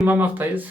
Mamaktayız.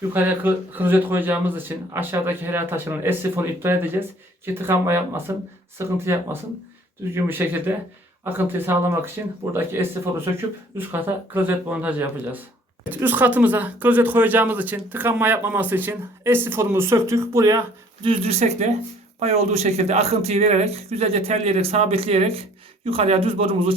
Yukarıya klozet koyacağımız için aşağıdaki helal taşının es sifonu iptal edeceğiz. Ki tıkanma yapmasın, sıkıntı yapmasın. Düzgün bir şekilde akıntıyı sağlamak için buradaki es sifonu söküp üst kata klozet montajı yapacağız. Evet, üst katımıza klozet koyacağımız için tıkanma yapmaması için es sifonumuzu söktük. Buraya düz dirsekle pay olduğu şekilde akıntıyı vererek güzelce terleyerek sabitleyerek yukarıya düz borumuzu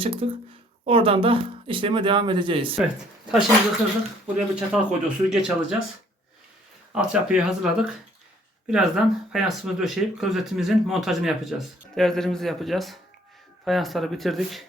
çıktık. Oradan da işleme devam edeceğiz. Evet. Taşımızı kırdık. Buraya bir çatal koyduk. Süzgeç alacağız. Altyapıyı hazırladık. Birazdan fayansımızı döşeyip klozetimizin montajını yapacağız. Derzlerimizi yapacağız. Fayansları bitirdik.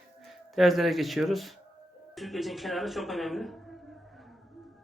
Derzlere geçiyoruz. Süzgecin kenarı çok önemli.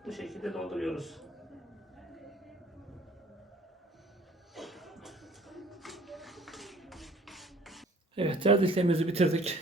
Bu şekilde dolduruyoruz. Evet, terz işlemimizi bitirdik.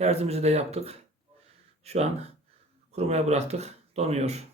Terzimizi de yaptık. Şu an kurumaya bıraktık. Donuyor.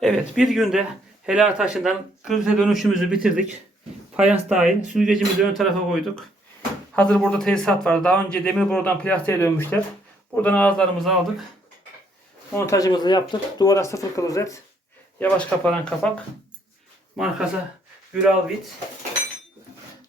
Evet, bir günde helal taşından klozete dönüşümüzü bitirdik. Fayans dahil süzgecimizi ön tarafa koyduk. Hazır burada tesisat var. Daha önce demir borudan plastiğe dönmüşler. Buradan ağızlarımızı aldık. Montajımızı yaptık. Duvara sıfır klozet. Yavaş kapanan kapak. Markası Vüralvit.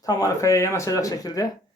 Tam arkaya yanaşacak şekilde.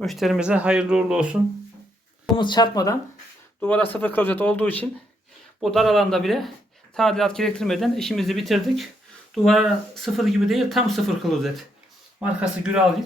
Müşterimize hayırlı uğurlu olsun. Kolumuz çarpmadan duvara sıfır klozet olduğu için bu dar alanda bile tadilat gerektirmeden işimizi bitirdik. Duvara sıfır gibi değil tam sıfır klozet. Markası Güral.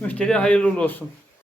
Müşteriye hayırlı uğurlu olsun.